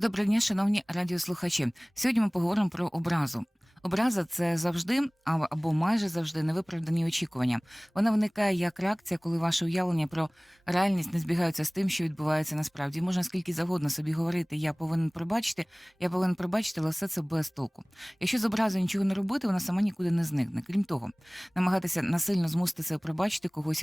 Доброго дня, шановні радіослухачі. Сьогодні ми поговоримо про образу. Образа це завжди або майже завжди невиправдані очікування. Вона виникає як реакція, коли ваше уявлення про реальність не збігаються з тим, що відбувається насправді. Можна скільки завгодно собі говорити, я повинен пробачити, я повинен пробачити, але все це без толку. Якщо з образою нічого не робити, вона сама нікуди не зникне. Крім того, намагатися насильно змусити себе пробачити когось,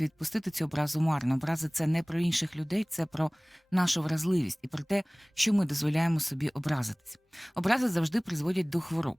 відпустити цю образу марно. Образи це не про інших людей, це про нашу вразливість і про те, що ми дозволяємо собі образитись. Образи завжди призводять до хвороб.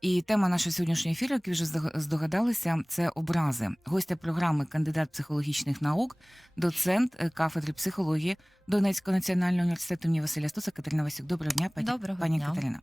І тема нашого сьогоднішнього ефіру, як ви вже здог- здогадалися, це образи. Гостя програми кандидат психологічних наук, доцент е, кафедри психології Донецького національного університету імені Василя Стуса Катерина Васюк. Доброго дня, пані, Доброго пані дня. Катерина.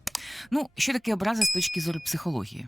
Ну, що таке образи з точки зору психології?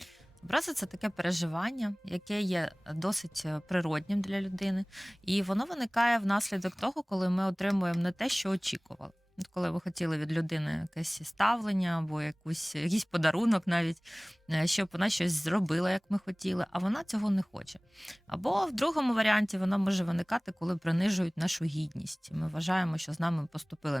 Образи це таке переживання, яке є досить е, природнім для людини, і воно виникає внаслідок того, коли ми отримуємо не те, що очікували. От Коли ви хотіли від людини якесь ставлення або якусь, якийсь подарунок, навіть е, щоб вона щось зробила, як ми хотіли, а вона цього не хоче. Або в другому варіанті вона може виникати, коли принижують нашу гідність. Ми вважаємо, що з нами поступили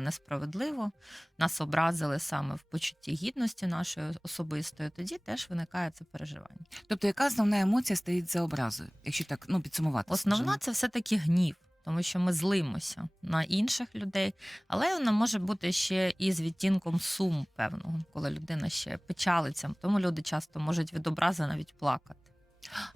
несправедливо, нас образили саме в почутті гідності нашої особистої. Тоді теж виникає це переживання. Тобто, яка основна емоція стоїть за образою, якщо так ну підсумувати? Основна скажімо? це все таки гнів. Тому що ми злимося на інших людей, але вона може бути ще і з відтінком суму певного, коли людина ще печалиться. Тому люди часто можуть від образи навіть плакати.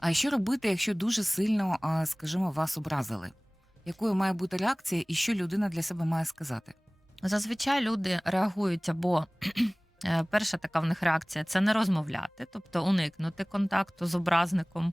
А що робити, якщо дуже сильно, скажімо, вас образили? Якою має бути реакція, і що людина для себе має сказати? Зазвичай люди реагують або перша така в них реакція це не розмовляти, тобто уникнути контакту з образником.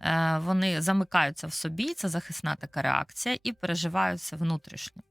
Е, Вони замикаються в собі, це захисна така реакція, і переживаються внутрішньо.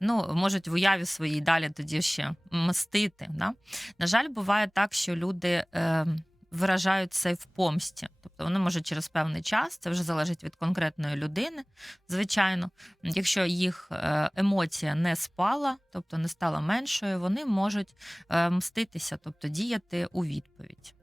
Ну, можуть в уяві своїй далі тоді ще мстити. Да? На жаль, буває так, що люди е, виражають це в помсті. Тобто вони можуть через певний час, це вже залежить від конкретної людини, звичайно. Якщо їх е, емоція не спала, тобто не стала меншою, вони можуть е, мститися, тобто діяти у відповідь.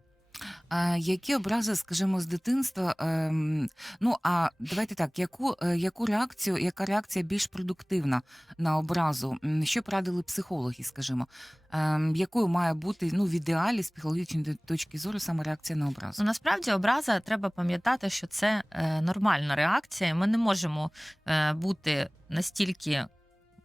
Які образи, скажімо, з дитинства? Ем, ну а давайте так, яку, е, яку реакцію, яка реакція більш продуктивна на образу? Що порадили психологи, скажімо? Ем, якою має бути ну в ідеалі з психологічної точки зору саме реакція на образу? Ну насправді образа треба пам'ятати, що це е, нормальна реакція. Ми не можемо е, бути настільки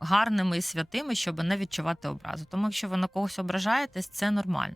гарними і святими, щоб не відчувати образу. Тому, якщо ви на когось ображаєтесь, це нормально.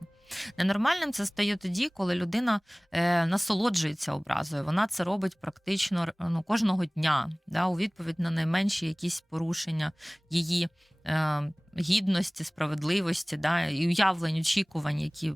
Ненормальним це стає тоді, коли людина е, насолоджується образою. Вона це робить практично ну, кожного дня, да, у відповідь на найменші якісь порушення її е, гідності, справедливості, да, і уявлень, очікувань, які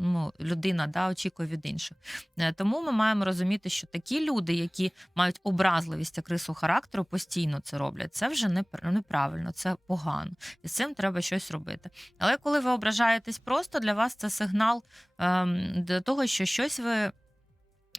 ну, людина да, очікує від інших. Е, Тому ми маємо розуміти, що такі люди, які мають образливість як рису характеру, постійно це роблять. Це вже неправильно, це погано, і з цим треба щось робити. Але коли ви ображаєтесь просто, для вас це сигнал ем, до того, що щось ви.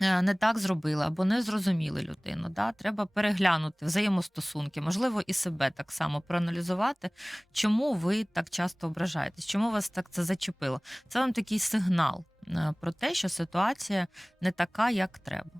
Е, Не так зробили або не зрозуміли людину. Да? Треба переглянути взаємостосунки, можливо, і себе так само проаналізувати, чому ви так часто ображаєтесь, чому вас так це зачепило. Це вам такий сигнал е, про те, що ситуація не така, як треба.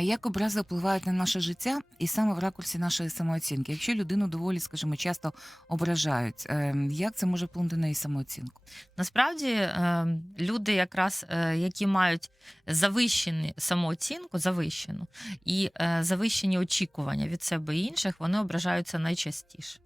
Як образи впливають на наше життя, і саме в ракурсі нашої самооцінки? Якщо людину доволі, скажімо, часто ображають, ем, як це може вплинути на її самооцінку? Насправді е, люди, якраз е, які мають завищену самооцінку, завищену і е, завищені очікування від себе і інших, вони ображаються найчастіше.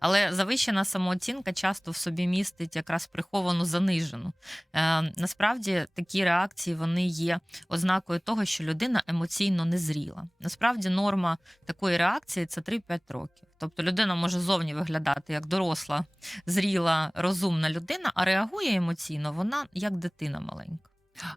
Але завищена самооцінка часто в собі містить якраз приховану занижену. Е, насправді такі реакції вони є ознакою того, що людина емоційно незріла. Насправді норма такої реакції це 3-5 років. Тобто людина може зовні виглядати як доросла, зріла, розумна людина, а реагує емоційно вона як дитина маленька.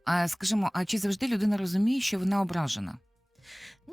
А скажімо, а чи завжди людина розуміє, що вона ображена?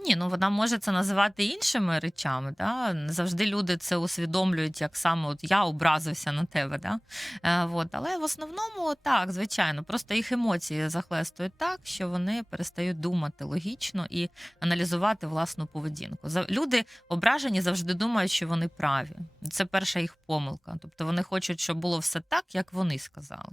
Ні, ну вона може це називати іншими речами. Да? Не завжди люди це усвідомлюють, як саме от я образився на тебе. Да? Е, от. Але в основному так, звичайно, просто їх емоції захлестують так, що вони перестають думати логічно і аналізувати власну поведінку. Люди ображені завжди думають, що вони праві. Це перша їх помилка. Тобто вони хочуть, щоб було все так, як вони сказали.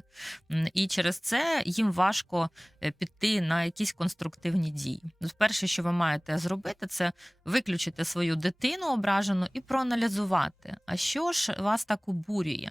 І через це їм важко е, піти на якісь конструктивні дії. Перше, що ви маєте зробити, це виключити свою дитину ображену і проаналізувати, а що ж вас так обурює.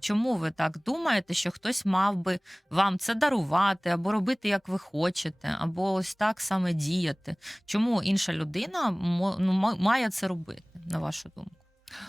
чому ви так думаєте, що хтось мав би вам це дарувати, або робити, як ви хочете, або ось так саме діяти. Чому інша людина ну, ма- має це робити, на вашу думку?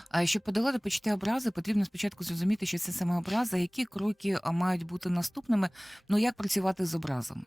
А щоб подолати почуття образи, потрібно спочатку зрозуміти, що це саме образа, які кроки мають бути наступними. Ну як працювати з образом?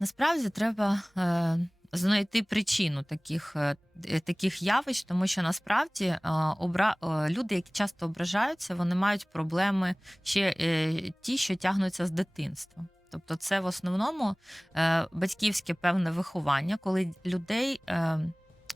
Насправді треба е, знайти причину таких, е, таких явищ, тому що насправді е, обра... е, люди, які часто ображаються, вони мають проблеми ще е, ті, що тягнуться з дитинства. Тобто, це в основному е, батьківське певне виховання, коли людей е,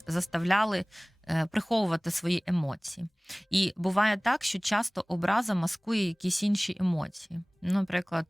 заставляли е, приховувати свої емоції. І буває так, що часто образа маскує якісь інші емоції. Наприклад,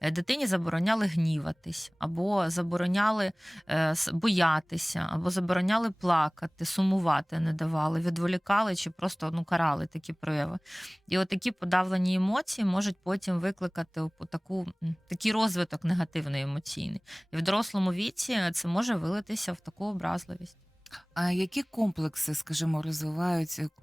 е, дитині забороняли гніватись, або забороняли е, боятися, або забороняли плакати, сумувати не давали, відволікали чи просто ну, карали такі прояви. І от такі подавлені емоції можуть потім викликати таку, такий розвиток негативний емоційний. І в дорослому віці це може вилитися в таку образливість. А які комплекси, скажімо, розвиваються,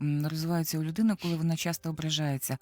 м, розвиваються у людини, коли вона часто ображається?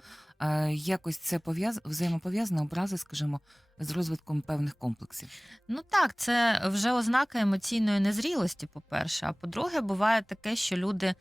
А якось це пов'яз... взаємопов'язано образи, скажімо, з розвитком певних комплексів? Ну так, це вже ознака емоційної незрілості, по-перше. А по-друге, буває таке, що люди е,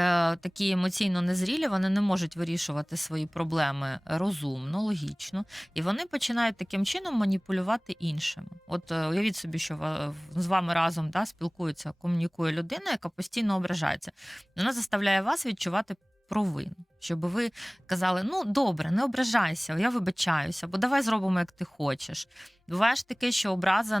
такі емоційно незрілі, вони не можуть вирішувати свої проблеми розумно, логічно, і вони починають таким чином маніпулювати іншими. От е, уявіть собі, що ва- з вами разом да, спілкується, комунікує людина, яка постійно ображається. Вона заставляє вас відчувати провину, щоб ви казали: ну добре, не ображайся, я вибачаюся, бо давай зробимо, як ти хочеш. Буває ж таке, що образа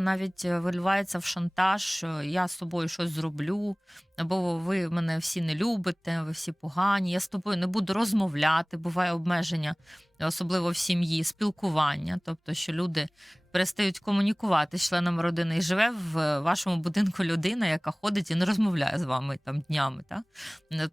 навіть е, виливається в шантаж, що я з тобою щось зроблю, або ви мене всі не любите, ви всі погані, я з тобою не буду розмовляти. Буває обмеження, особливо в сім'ї, спілкування, тобто, що люди перестають комунікувати з членами родини і живе в вашому будинку людина, яка ходить і не розмовляє з вами там днями. Так?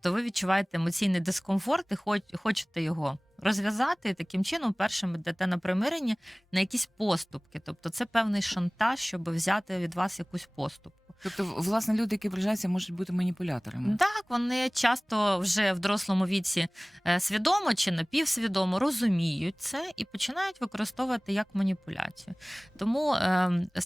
То ви відчуваєте емоційний дискомфорт і хочете його розв'язати, таким чином першим йдете на примирення на якісь поступки. Тобто це певний шантаж, щоб взяти від вас якусь поступку. Тобто, власне, люди, які ображаються, можуть бути маніпуляторами. Так, вони часто вже в дорослому віці е, свідомо чи напівсвідомо розуміють це і починають використовувати як маніпуляцію. Тому е, з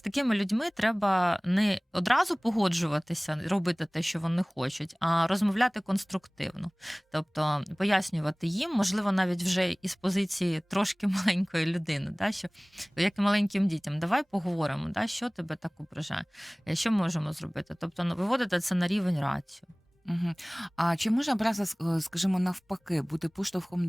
такими людьми треба не одразу погоджуватися, робити те, що вони хочуть, а розмовляти конструктивно. Тобто пояснювати їм, можливо, навіть вже із позиції трошки маленької людини, да, що як і маленьким дітям, давай поговоримо, да, що тебе так ображає, е, що можемо зробити. Тобто ну, виводити це на рівень рацію. Угу. А чи може образа, е, скажімо, навпаки, бути поштовхом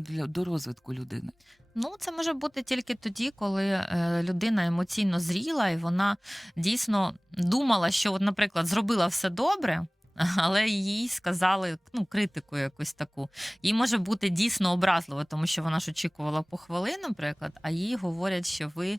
для до розвитку людини? Ну, це може бути тільки тоді, коли е, людина емоційно зріла, і вона дійсно думала, що, от, наприклад, зробила все добре. Але їй сказали ну, критику якусь таку. Їй може бути дійсно образливо, тому що вона ж очікувала похвали, наприклад, а їй говорять, що ви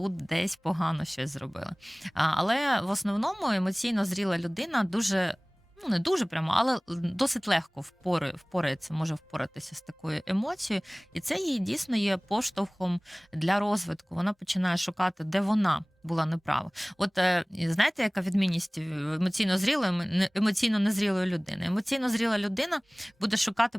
тут десь погано щось зробили. Але в основному емоційно зріла людина дуже. Ну, не дуже прямо, але досить легко впори, впорається, може впоратися з такою емоцією, і це їй дійсно є поштовхом для розвитку. Вона починає шукати, де вона була неправа. От е, знаєте, яка відмінність емоційно зрілої емоційно незрілої людини? Емоційно зріла людина буде шукати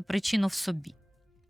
причину в собі.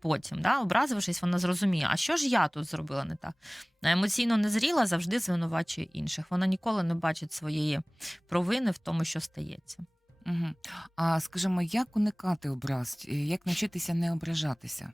Потім, да, образившись, вона зрозуміє, а що ж я тут зробила не так. Емоційно незріла завжди звинувачує інших. Вона ніколи не бачить своєї провини в тому, що стається. Угу. А скажімо, як уникати образ? Як навчитися не ображатися?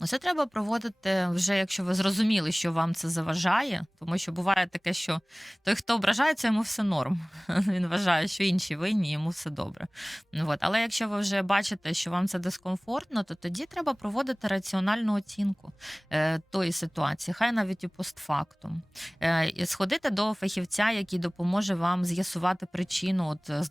Оце треба проводити вже, якщо ви зрозуміли, що вам це заважає, тому що буває таке, що той, хто ображається, йому все норм. Він вважає, що інші винні, йому все добре. Ну, От. Але якщо ви вже бачите, що вам це дискомфортно, то тоді треба проводити раціональну оцінку е, тої ситуації, хай навіть і постфактум. Е, і сходити до фахівця, який допоможе вам з'ясувати причину от, е, з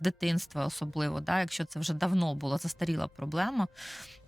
дитинства, особливо, да, якщо це вже давно була застаріла проблема.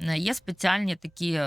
Е, Є спеціальні такі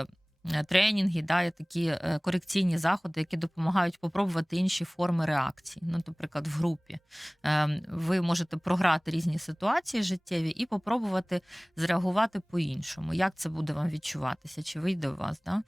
тренінги, да, є такі е, корекційні заходи, які допомагають попробувати інші форми реакції. Ну, наприклад, в групі Е, ви можете програти різні ситуації життєві і попробувати зреагувати по-іншому. Як це буде вам відчуватися? Чи вийде у вас да?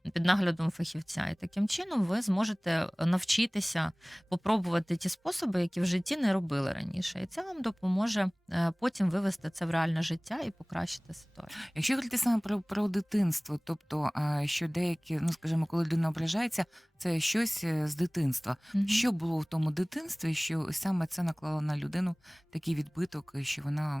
під наглядом фахівця? І таким чином ви зможете навчитися попробувати ті способи, які в житті не робили раніше. І це вам допоможе е, потім вивести це в реальне життя і покращити ситуацію. Якщо говорити саме про, про дитинство, тобто е, що деякі, ну скажімо, коли людина ображається, це щось е, з дитинства. Мгм. Що було в тому дитинстві, що саме це наклало на людину такий відбиток, що вона,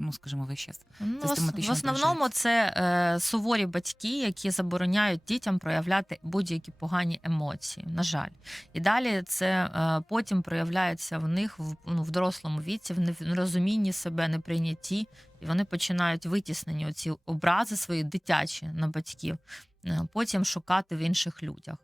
ну скажімо, весь час. Ну, систематично в основному це е, суворі батьки, які забороняють дітям проявляти будь-які погані емоції. На жаль, і далі це е, потім проявляється в них в, ну, в дорослому віці, в нерозумінні себе, неприйнятті, і вони починають витіснені оці образи свої дитячі на батьків, е, потім шукати в інших людях.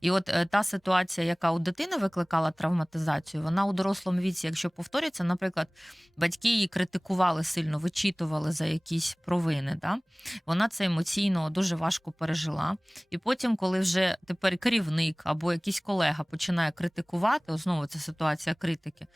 І от е, та ситуація, яка у дитини викликала травматизацію, вона у дорослому віці, якщо повторюється, наприклад, батьки її критикували сильно, вичитували за якісь провини. Да? Вона це емоційно дуже важко пережила. І потім, коли вже тепер керівник або якийсь колега починає критикувати, знову ця ситуація критики,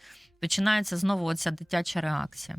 починається знову оця дитяча реакція,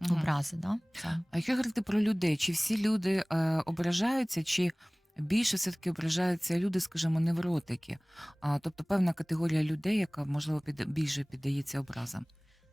Мгм. образи. Да? Це. А якщо говорити про людей, чи всі люди е, ображаються, чи більше все-таки ображаються люди, скажімо, невротики? А, тобто певна категорія людей, яка можливо під, більше піддається образам.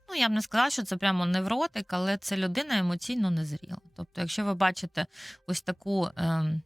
Ну, я б не сказала, що це прямо невротик, але це людина емоційно незріла. Тобто, якщо ви бачите ось таку ем,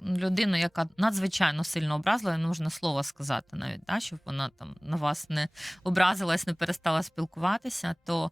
людину, яка надзвичайно сильно образила, не можна слова сказати навіть, да, щоб вона там на вас не образилась, не перестала спілкуватися, то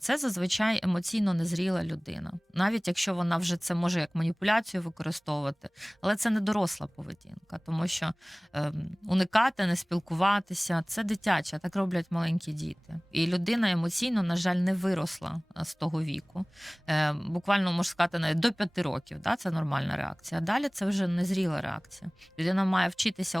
це зазвичай емоційно незріла людина. Навіть якщо вона вже це може як маніпуляцію використовувати, але це не доросла поведінка, тому що ем, уникати, не спілкуватися це дитяче, так роблять маленькі діти. І людина емоційно, на жаль, не виросла з того віку. Е, буквально можна сказати, навіть до п'яти років. Да, це нормальна реакція. Далі це вже незріла реакція. Людина має вчитися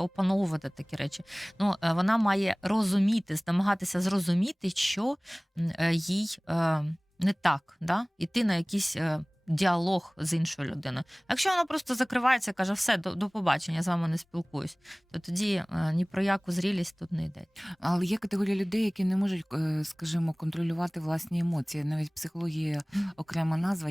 опановувати такі речі. Ну, е, вона має розуміти, намагатися зрозуміти, що е, їй е, не так, да? іти на якийсь. Діалог з іншою людиною. Якщо вона просто закривається каже, все, до, до побачення, я з вами не спілкуюсь, то тоді е, ні про яку зрілість тут не йде. Але є категорія людей, які не можуть, е, скажімо, контролювати власні емоції. Навіть психологія окрема назва,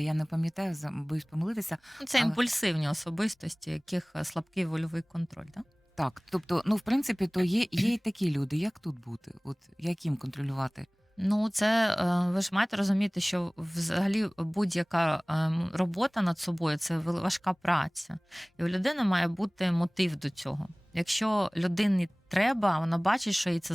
я не пам'ятаю, боюсь помилитися. Ну, Це Але- імпульсивні особистості, яких е, слабкий вольовий контроль. Да? Так, тобто, ну в принципі, то є, є і такі люди. Як тут бути? От як їм контролювати? Ну, це е, ви ж маєте розуміти, що взагалі будь-яка ем, робота над собою це важка праця, і у людини має бути мотив до цього. Якщо людині треба, вона бачить, що їй це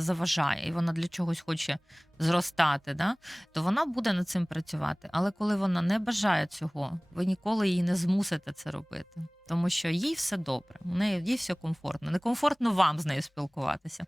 заважає, і вона для чогось хоче зростати, да? то вона буде над цим працювати. Але коли вона не бажає цього, ви ніколи її не змусите це робити, тому що їй все добре, у неї їй все комфортно. Некомфортно вам з нею спілкуватися.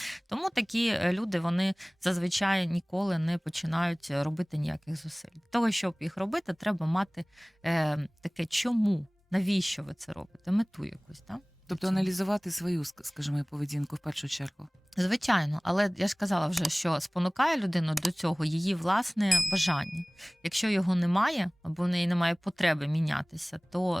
Тому такі е, люди вони зазвичай ніколи не починають е, робити ніяких зусиль. Того, щоб їх робити, треба мати е, таке чому, навіщо ви це робите, мету якусь. Да? Тобто аналізувати свою, ск- скажімо, поведінку в першу чергу. Звичайно, але я ж казала вже, що спонукає людину до цього її власне бажання. Якщо його немає, або в неї немає потреби мінятися, то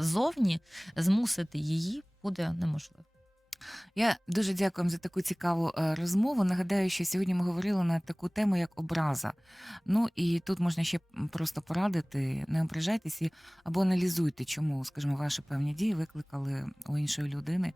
зовні змусити її буде неможливо. Я дуже дякую за таку цікаву е, розмову. Нагадаю, що сьогодні ми говорили на таку тему, як образа. Ну і тут можна ще просто порадити, не ображайтесь і або аналізуйте, чому, скажімо, ваші певні дії викликали у іншої людини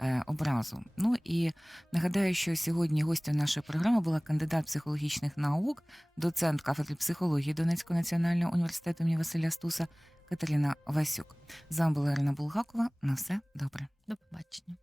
е, образу. Ну і нагадаю, що сьогодні гостю нашої програми була кандидат психологічних наук, доцент кафедри психології Донецького національного університету імені Василя Стуса Катерина Васюк. З вами була Ірина Булгакова. На все добре. До побачення.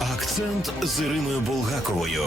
Акцент з Іриною Булгаковою.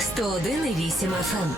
101,8 FM.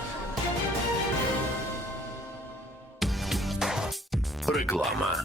Реклама.